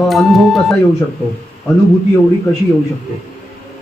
अनुभव कसा येऊ शकतो? अनुभूती एवढी कशी येऊ शकते?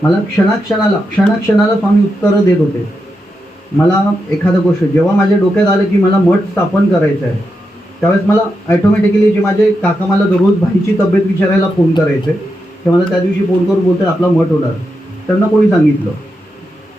मला क्षणाक्षणाला क्षणाक्षणाला स्वामी उत्तरं देत होते. मला एखादं गोष्ट जेव्हा माझ्या डोक्यात आलं की मला मठ स्थापन करायचं आहे त्यावेळेस मला ॲटोमॅटिकली जे माझे काका मला दररोज भाईची तब्येत विचारायला फोन करायचे ते मला त्या दिवशी फोन करून बोलतात आपला मठ होणार. त्यांना कोणी सांगितलं?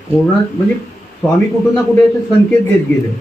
कोणा म्हणजे स्वामी कुठून ना कुठे असे संकेत देत गेले.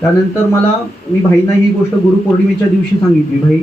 त्यानंतर मला मी भाईंना ही गोष्ट गुरुपौर्णिमेच्या दिवशी सांगितली भाई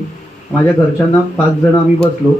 माझ्या घरच्यांना पाच जण आम्ही बसलो.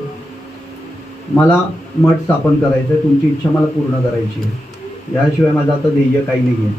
मला मठ स्थापन करायचं आहे तुमची इच्छा मला पूर्ण करायची आहे. याशिवाय माझं आता ध्येय काही नाही आहे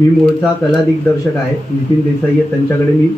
मी मूळचा कला दिग्दर्शक आहे नितीन देसाई आहे त्यांच्याकडे मी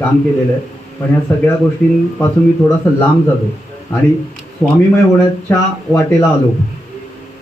काम केलेलं आहे. पण ह्या सगळ्या गोष्टींपासून मी थोडासा लांब जातो. आणि स्वामीमय होण्याच्या वाटेला आलो.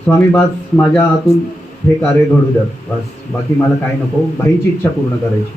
स्वामी बास माझ्या हातून हे कार्य घडू द्यात बस बाकी मला काय नको. भाईची इच्छा पूर्ण करायची.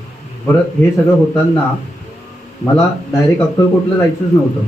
परत हे सगळं होताना मला डायरेक्ट अक्कलकोटला जायचंच नव्हतं.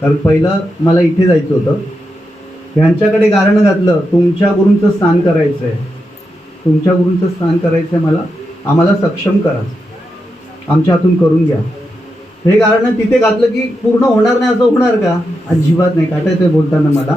कारण पहिलं मला इथे जायचं होतं. ह्यांच्याकडे कारण घातलं तुमच्या गुरूंचं स्थान करायचं आहे तुमच्या गुरूंचं स्थान करायचं आहे मला. आम्हाला सक्षम करा. आमच्या हातून करून घ्या. हे कारण तिथे घातलं की पूर्ण होणार नाही असं होणार का? अजिबात नाही. काटायचं बोलताना मला.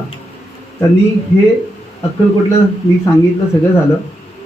त्यांनी हे अक्कलकोटला मी सांगितलं सगळं झालं.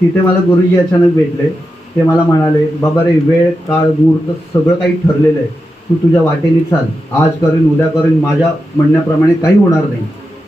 तिथे मला गुरुजी अचानक भेटले. ते मला म्हणाले बाबा रे वेळ काळ मुहूर्त सगळं काही ठरलेलं आहे. तू तुझ्या वाटेने चाल. आज करेन उद्या करेन माझ्या म्हणण्याप्रमाणे काही होणार नाही.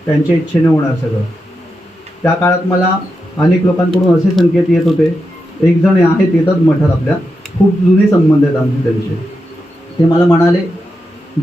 त्यांच्या इच्छेने होणार सगळं. त्या काळात मला अनेक लोकांकडून असे संकेत येत होते. एक जण आहेत येतात मठात आपल्या. खूप जुने संबंध आहेत आमचे त्यांचे ते मला म्हणाले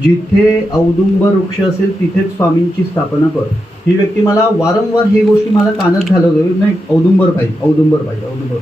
जिथे औदुंबर वृक्ष असेल तिथेच स्वामींची स्थापना कर. ही व्यक्ती मला वारंवार ही गोष्टी मला कानात घालत होती नाही औदुंबर पाहिजे औदुंबर पाहिजे औदुंबर.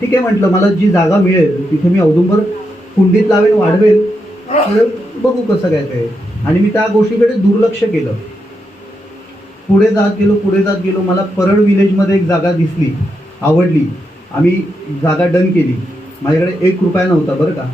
ठीक आहे म्हटलं मला जी जागा मिळेल तिथे मी औदुंबर कुंडीत लावेल वाढवेल बघू कसं काय ते. आणि मी त्या गोष्टीकडे दुर्लक्ष केलं. पुढे जात गेलो पुढे जात गेलो. मला परळ विलेजमध्ये एक जागा दिसली आवडली. आम्ही जागा डन केली. माझ्याकडे एक रुपया नव्हता बरं का.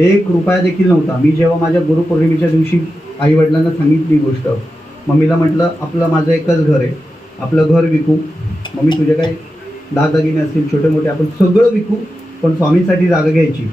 एक रुपया देखील नव्हता. मी जेव्हा माझ्या गुरुपौर्णिमेच्या दिवशी आई वडिलांना सांगितली गोष्ट मम्मीला म्हटलं आपलं माझं एकच घर आहे. आपलं घर विकू. मम्मी तुझे काही दागदागिने असतील छोटे मोठे आपण सगळं विकू पण स्वामींसाठी जागा घ्यायची.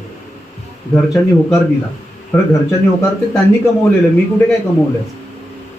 घरच्यांनी होकार दिला. खरं घरच्यांनी होकार ते त्यांनी कमवलेलं. मी कुठे काय कमवलं?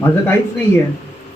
माझं काहीच नाही आहे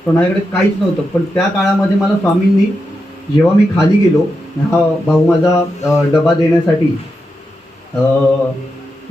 पण माझ्याकडे काहीच नव्हतं. पण त्या काळामध्ये मला स्वामींनी जेव्हा मी खाली गेलो हा भाऊ माझा डबा देण्यासाठी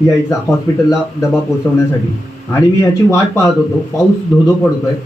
यायचा हॉस्पिटलला डबा पोचवण्यासाठी आणि मी याची वाट पाहत होतो. पाऊस धोधो पडतो आहे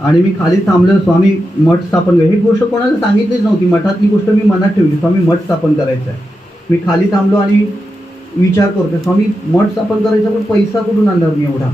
आणि मी खाली थांबलो. स्वामी मठ स्थापन हे ही गोष्ट कोणाला सांगितलीच नव्हती. मठातली गोष्ट मी मनात ठेवली. स्वामी मठ स्थापन करायचं आहे. मी खाली थांबलो आणि विचार करतो. स्वामी मठ स्थापन करायचा पण पैसा कुठून आणणार मी एवढा?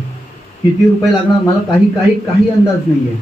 किती रुपये लागणार? मला काही काही काही अंदाज नाही आहे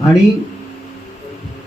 आणि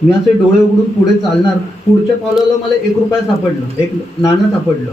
मी असे डोळे उघडून पुढे चालणार. पुढच्या पावलाला मला एक रुपया सापडलं. एक नाणं सापडलं.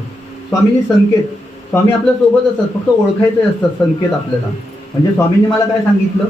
स्वामींनी संकेत स्वामी आपल्यासोबत असतात फक्त ओळखायचे असतात संकेत आपल्याला. म्हणजे स्वामींनी मला काय सांगितलं?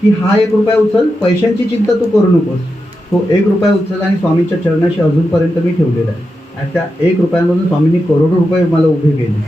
की हा एक रुपया उचल पैशांची चिंता तू करू नकोस. तो एक रुपया उचल आणि स्वामींच्या चरणाशी अजूनपर्यंत मी ठेवलेला आहे. आणि त्या एक रुपयांमधून स्वामींनी करोडो रुपये मला उभे केले.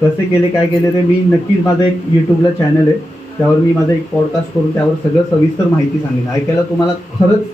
कसे केले काय केले ते मी नक्कीच माझं एक यूट्यूबला चॅनल आहे. त्यावर मी माझं एक पॉडकास्ट करून त्यावर सगळं सविस्तर माहिती सांगेन. ऐकायला तुम्हाला खरंच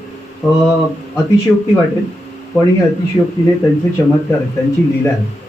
अतिशयोक्ती वाटेल. पण ही अतिशयोक्तीने त्यांचे चमत्कार आहेत त्यांची लीला आहे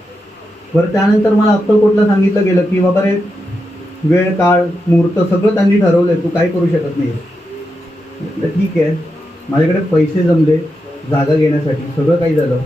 बरं त्यानंतर मला अक्कलकोटला सांगितलं गेलं की बाबा रे वेळ काळ मुहूर्त सगळं त्यांनी ठरवलं तू काही करू शकत नाही म्हटलं ठीक आहे. माझ्याकडे पैसे जमले जागा घेण्यासाठी सगळं काही झालं.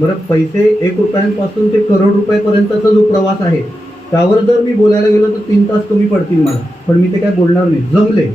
बरं पैसे एक रुपयांपासून ते करोड रुपयापर्यंतचा जो प्रवास आहे त्यावर जर मी बोलायला गेलो तर तीन तास कमी पडतील मला. पण मी ते काय बोलणार नाही. जमले.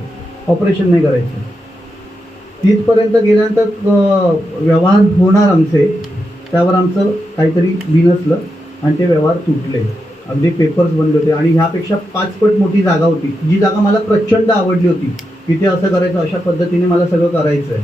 ऑपरेशन नाही करायचं. तिथपर्यंत गेल्यानंतर व्यवहार होणार आमचे. त्यावर आमचं काहीतरी बिनसलं. आणि ते व्यवहार तुटले. अगदी पेपर्स बंद होते आणि ह्यापेक्षा पाचपट मोठी जागा होती. जी जागा मला प्रचंड आवडली होती. तिथे असं करायचं अशा पद्धतीने मला सगळं करायचं आहे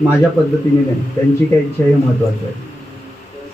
माझ्या पद्धतीने नाही. त्यांची काय इच्छा हे महत्त्वाचं आहे.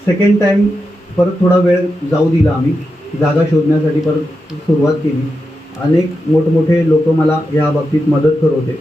सेकंड टाईम परत थोडा वेळ जाऊ दिला आम्ही. जागा शोधण्यासाठी परत सुरुवात केली. अनेक मोठमोठे लोक मला या बाबतीत मदत करत होते.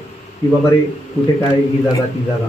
की बाबा रे कुठे काय ही जागा ती जागा.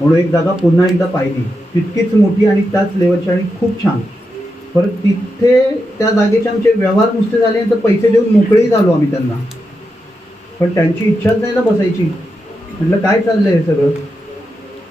म्हणून एक जागा पुन्हा एकदा पाहिली. तितकीच मोठी आणि त्याच लेवलची आणि खूप छान. परत तिथे त्या जागेचे आमचे व्यवहार नुसते झाल्यानंतर पैसे देऊन मोकळेही झालो आम्ही त्यांना. पण त्यांची इच्छाच नाही ना बसायची. म्हटलं काय चाललंय हे सगळं?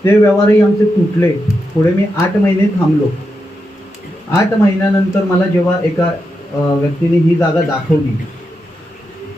ते व्यवहारही आमचे तुटले. पुढे मी आठ महिने थांबलो. आठ महिन्यानंतर मला जेव्हा एका व्यक्तीने ही जागा दाखवली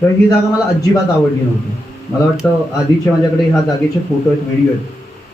तर ही जागा मला अजिबात आवडली नव्हती. मला वाटतं आधीचे माझ्याकडे ह्या जागेचे फोटो आहेत व्हिडिओ आहेत.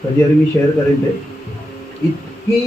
कधीतरी मी शेअर करेन ते. इतकी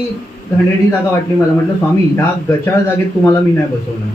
घाणेरडी जागा वाटली मला. म्हटलं स्वामी ह्या गचाळ जागेत तुम्हाला मी नाही बसवणार.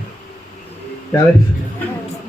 त्यावेळेस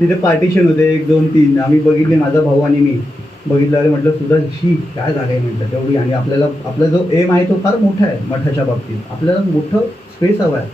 तिथे पार्टिशन होते एक दोन तीन. आम्ही बघितले माझा भाऊ आणि मी. बघितलं अरे म्हटलं सुद्धा शी काय जागा आहे म्हटलं तेवढी. आणि आपल्याला आपला जो एम आहे तो फार मोठा आहे मठाच्या बाबतीत. आपल्याला मोठं स्पेस हवं आहे.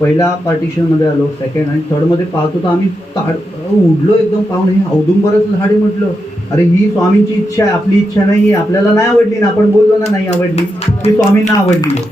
पहिला पार्टिशनमध्ये आलो सेकंड आणि थर्डमध्ये पाहतो तर आम्ही ताड उडलो एकदम पाहून. हे औदुंबरच झाडे म्हटलं. अरे ही स्वामींची इच्छा आहे आपली इच्छा नाही आहे आपल्याला नाही आवडली ना आपण बोललो ना नाही आवडली ती स्वामींना आवडली आहे.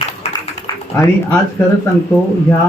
आणि आज खरंच सांगतो ह्या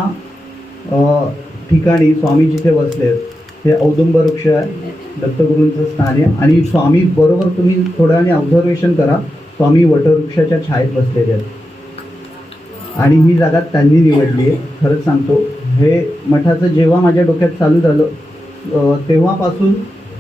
ठिकाणी स्वामी जिथे बसलेत हे औदुंबर वृक्ष आहे दत्तगुरूंचं स्थान आहे. आणि स्वामी बरोबर तुम्ही थोड्या ऑब्झर्वेशन करा स्वामी वटवृक्षाच्या छायेत बसलेले आहेत. आणि ही जागा त्यांनी निवडली आहे. खरंच सांगतो हे मठाचं जेव्हा माझ्या डोक्यात चालू झालं तेव्हापासून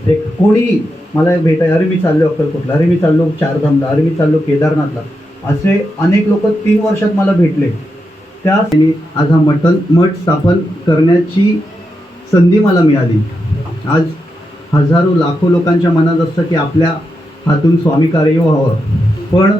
एक कोणी मला भेटाय अरे मी चाललो अक्कलकोटला अरे मी चाललो चारधामला अरे मी चाललो केदारनाथला. असे अनेक लोक तीन वर्षात मला भेटले. त्या आज हा मटन मठ स्थापन करण्याची संधी मला मिळाली. आज हजारो लाखो लोकांच्या मनात असतं की आपल्या हातून स्वामी कार्य व्हावं. पण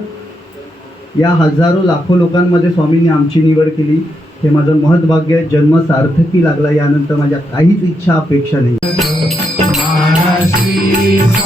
या हजारो लाखो लोकांमध्ये स्वामींनी आमची निवड केली. हे माझं महत्भाग्य आहे. जन्म सार्थकी लागला यानंतर माझ्या काहीच इच्छा अपेक्षा नाही.